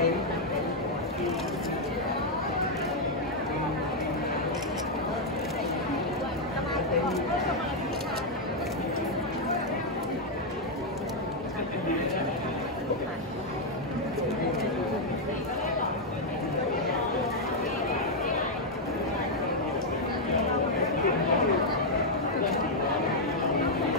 Okay.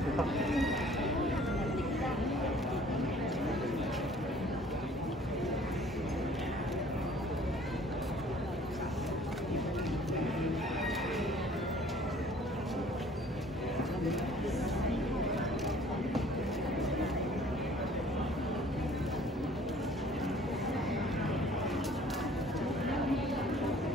stop.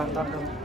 Dun, dun, dun.